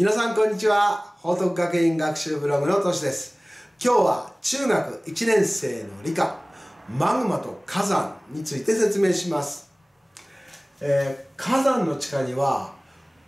皆さんこんにちは。報徳学院学習ブログのとしです。今日は中学1年生の理科マグマと火山について説明します、えー、火山の地下には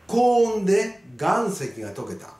高温で岩石が溶けた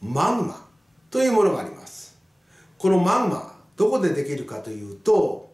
マグマというものがあります。このマグマどこでできるかというと、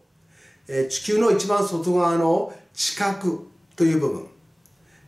えー、地球の一番外側の地殻という部分、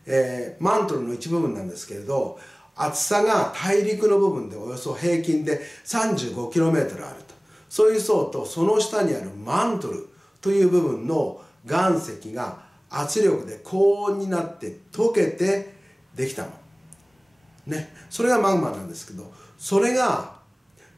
えー、マントルの一部分なんですけれど厚さが大陸の部分でおよそ平均で 35km あると。そういう層とその下にあるマントルという部分の岩石が圧力で高温になって溶けてできたもの。ね。それがマグマなんですけどそれが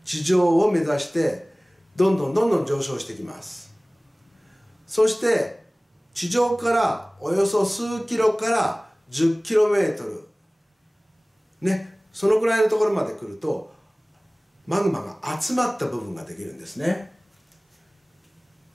地上を目指してどんどんどんどん上昇してきます。そして地上からおよそ数キロから 10km ねそのぐらいのところまで来るとマグマが集まった部分ができるんですね。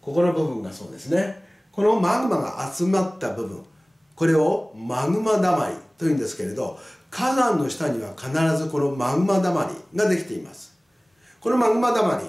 ここの部分がそうですね。このマグマが集まった部分これをマグマだまりというんですけれど火山の下には必ずこのマグマだまりができています。このマグマだまり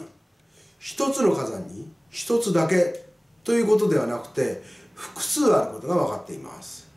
一つの火山に一つだけということではなくて複数あることが分かっています。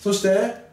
そして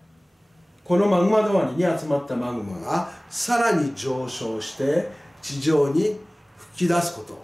このマグマ止まりに集まったマグマがさらに上昇して地上に吹き出すこと。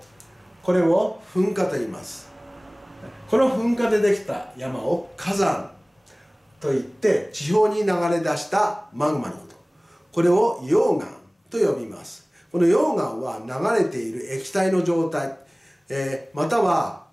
これを噴火と言います。この噴火でできた山を火山といって地表に流れ出したマグマのこと。これを溶岩と呼びます。この溶岩は流れている液体の状態、えー、または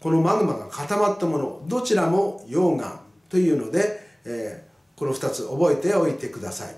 このマグマが固まったものどちらも溶岩というので、えー、この2つ覚えておいてください。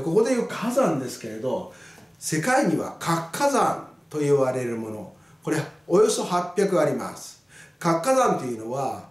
ここでいう火山ですけれど世界には活火山と言われるもの。これおよそ800あります。活火山というのは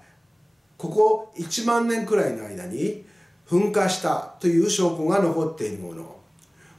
ここ1万年くらいの間に噴火したという証拠が残っているもの。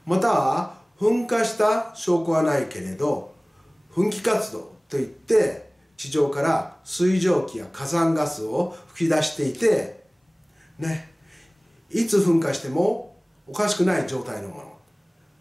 または噴火した証拠はないけれど噴気活動といって地上から水蒸気や火山ガスを吹き出していてねいつ噴火してもおかしくない状態のもの。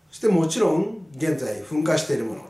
そしてもちろん現在噴火しているもの。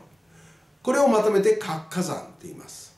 これをまとめて活火山と言います。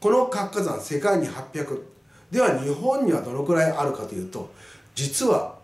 この活火山世界に800では日本にはどのくらいあるかというと実は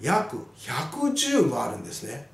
約110もあるんですね。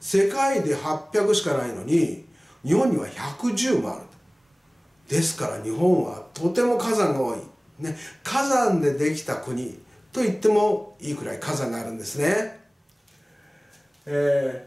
世界で800しかないのに日本には110もある。ですから日本はとても火山が多い、ね、火山でできた国。と言ってもいいくらい火山があるんですね、え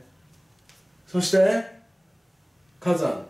ー、そして火山、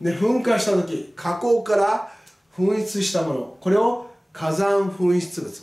ね、噴火した時火口から噴出したもの。これを火山噴出物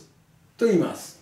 と言います。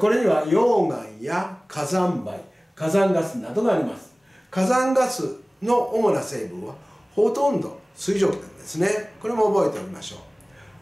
これには溶岩や火山灰火山ガスなどがあります。火山ガスの主な成分はほとんど水蒸気なんですね。これも覚えておきましょ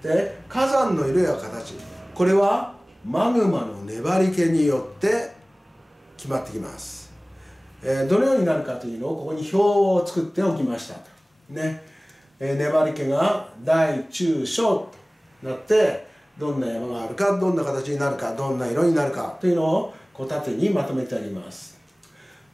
う。で火山の色や形。これはマグマの粘り気によって決まってきます、えー、どのようになるかというのをここに表を作っておきましたね、えー、粘り気が大中小となってどんな山があるかどんな形になるかどんな色になるかというのをこう縦にまとめてあります。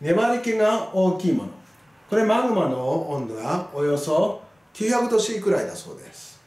粘り気が大きいもの。これマグマの温度がおよそ900度 C くらいだそうです、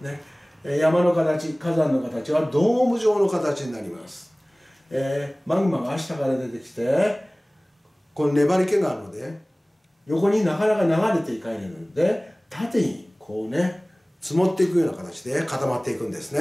ね、山の形火山の形はドーム状の形になります、えー、マグマが下から出てきてこの粘り気があるので横になかなか流れていかないので縦にこうね積もっていくような形で固まっていくんですね。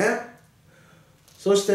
そして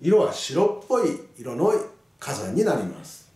色は白っぽい色の火山になります。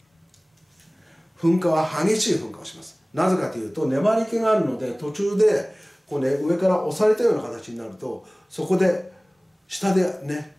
噴火は激しい噴火をします。なぜかというと粘り気があるので途中でこう、ね、上から押されたような形になるとそこで下でね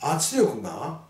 圧力が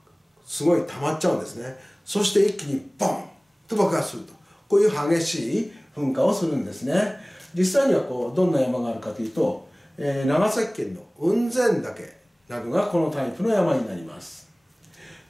すごい溜まっちゃうんですね。そして一気にボン!と爆発すると。こういう激しい噴火をするんですね。実際にはこうどんな山があるかというと、えー、長崎県の雲仙岳などがこのタイプの山になります。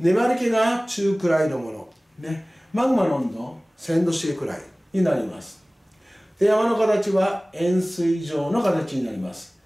粘り気が中くらいのもの。ね。マグマの温度1000度 C くらいになります。で山の形は円錐状の形になります。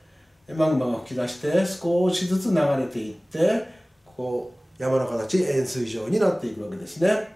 マグマが噴き出して少しずつ流れていってここう山の形円錐状になっていくわけですね。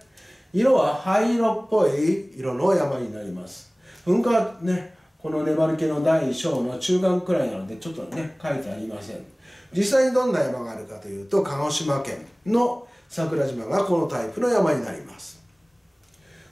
色は灰色っぽい色の山になります。噴火はねこの粘り気の第1章の中間くらいなのでちょっとね書いてありません。実際にどんな山があるかというと鹿児島県の桜島がこのタイプの山になります。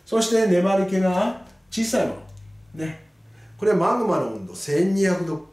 そして粘り気が小さいもの。ね。これはマグマの温度1200度、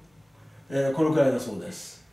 えー、このくらいだそうです。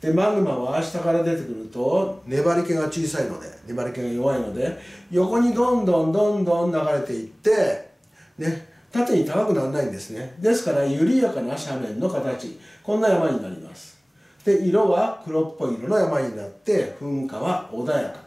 でマグマは下から出てくると粘り気が小さいので。粘り気が弱いので横にどんどんどんどん流れていってね。縦に高くならないんですね。ですから緩やかな斜面の形。こんな山になります。で色は黒っぽい色の山になって噴火は穏やか。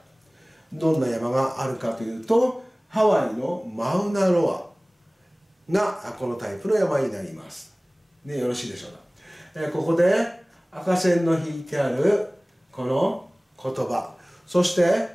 どんな山があるかというとハワイのマウナロアがこのタイプの山になります。ねよろしいでしょうか、えここで赤線の引いてあるこの言葉。そして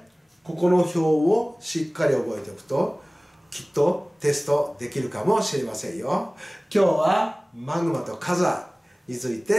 ここの表をしっかり覚えておくときっとテストできるかもしれませんよ。今日はマグマと火山について、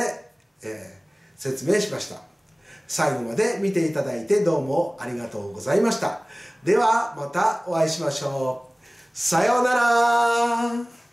えー、説明しました。最後まで見ていただいてどうもありがとうございました。ではまたお会いしましょう。さようなら。